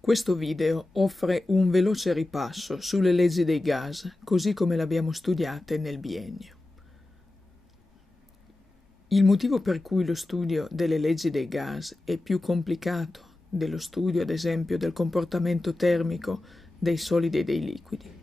Questo video offre un veloce ripasso sulle leggi dei gas, così come le abbiamo studiate nel biennio. Il motivo per cui lo studio delle leggi dei gas è più complicato dello studio, ad esempio, del comportamento termico dei solidi e dei liquidi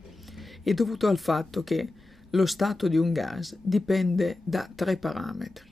è dovuto al fatto che lo stato di un gas dipende da tre parametri.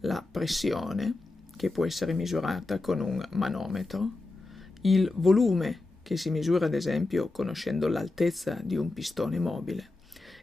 La pressione, che può essere misurata con un manometro, il volume, che si misura ad esempio conoscendo l'altezza di un pistone mobile,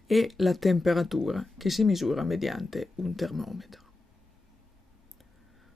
e la temperatura, che si misura mediante un termometro.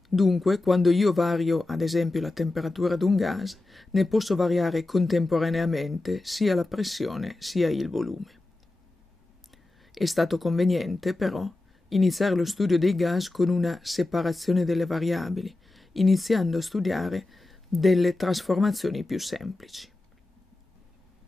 Dunque, quando io vario ad esempio la temperatura di un gas, ne posso variare contemporaneamente sia la pressione sia il volume. È stato conveniente, però, iniziare lo studio dei gas con una separazione delle variabili, iniziando a studiare delle trasformazioni più semplici.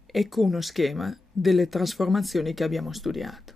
Ecco uno schema delle trasformazioni che abbiamo studiato.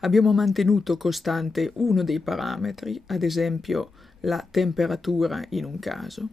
Abbiamo mantenuto costante uno dei parametri, ad esempio la temperatura in un caso,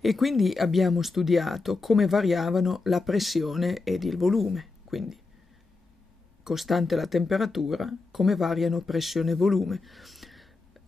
e quindi abbiamo studiato come variavano la pressione ed il volume, quindi costante la temperatura, come variano pressione e volume,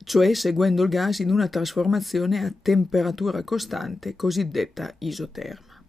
cioè seguendo il gas in una trasformazione a temperatura costante cosiddetta isoterma.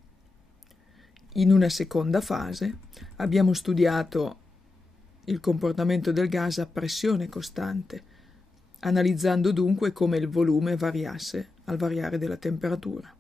In una seconda fase abbiamo studiato il comportamento del gas a pressione costante, analizzando dunque come il volume variasse al variare della temperatura.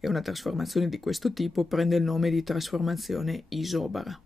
E una trasformazione di questo tipo prende il nome di trasformazione isobara.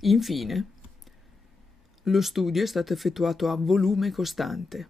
Infine, lo studio è stato effettuato a volume costante,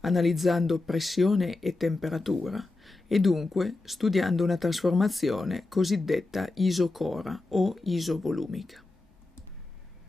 analizzando pressione e temperatura e dunque studiando una trasformazione cosiddetta isocora o isovolumica.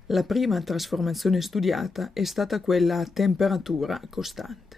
La prima trasformazione studiata è stata quella a temperatura costante.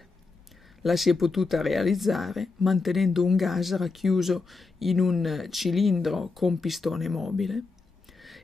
La si è potuta realizzare mantenendo un gas racchiuso in un cilindro con pistone mobile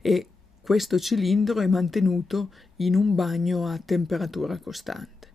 e questo cilindro è mantenuto in un bagno a temperatura costante.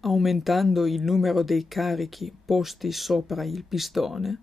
Aumentando il numero dei carichi posti sopra il pistone,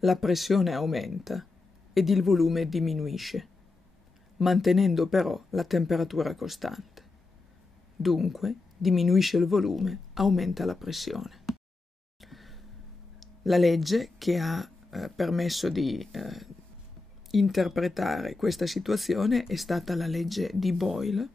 la pressione aumenta ed il volume diminuisce mantenendo però la temperatura costante. Dunque diminuisce il volume, aumenta la pressione. La legge che ha eh, permesso di eh, interpretare questa situazione è stata la legge di Boyle,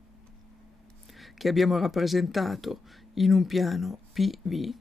che abbiamo rappresentato in un piano PV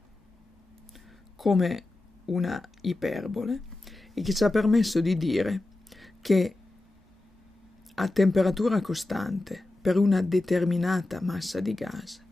come una iperbole e che ci ha permesso di dire che a temperatura costante per una determinata massa di gas,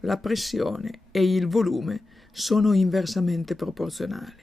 la pressione e il volume sono inversamente proporzionali,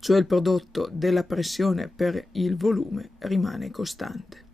cioè il prodotto della pressione per il volume rimane costante.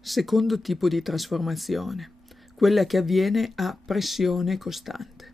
Secondo tipo di trasformazione, quella che avviene a pressione costante.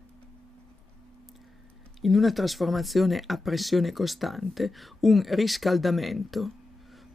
In una trasformazione a pressione costante, un riscaldamento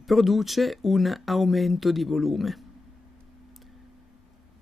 produce un aumento di volume.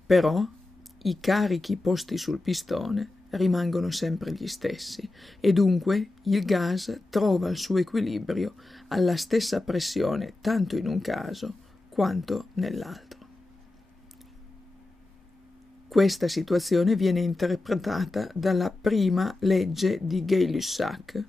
Però i carichi posti sul pistone rimangono sempre gli stessi e dunque il gas trova il suo equilibrio alla stessa pressione tanto in un caso quanto nell'altro. Questa situazione viene interpretata dalla prima legge di Gay-Lussac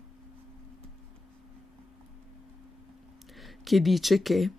che dice che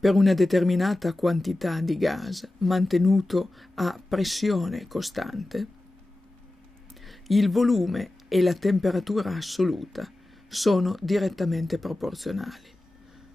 per una determinata quantità di gas mantenuto a pressione costante, il volume e la temperatura assoluta sono direttamente proporzionali,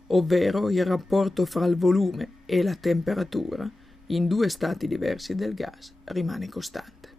ovvero il rapporto fra il volume e la temperatura in due stati diversi del gas rimane costante.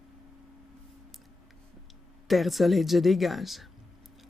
Terza legge dei gas.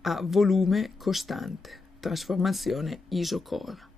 A volume costante trasformazione isocora.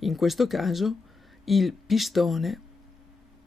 In questo caso il pistone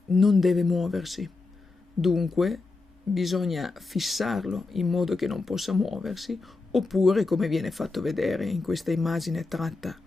non deve muoversi, dunque bisogna fissarlo in modo che non possa muoversi, oppure, come viene fatto vedere in questa immagine tratta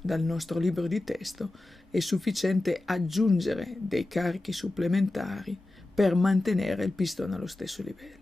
dal nostro libro di testo, è sufficiente aggiungere dei carichi supplementari per mantenere il pistone allo stesso livello.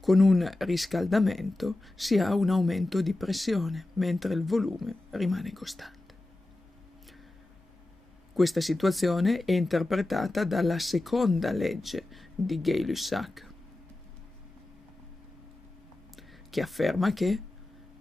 Con un riscaldamento si ha un aumento di pressione, mentre il volume rimane costante. Questa situazione è interpretata dalla seconda legge di Gay-Lussac, che afferma che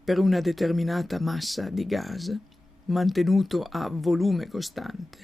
per una determinata massa di gas mantenuto a volume costante,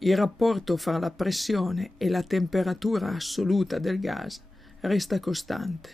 il rapporto fra la pressione e la temperatura assoluta del gas resta costante,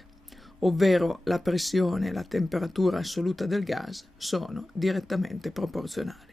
ovvero la pressione e la temperatura assoluta del gas sono direttamente proporzionali.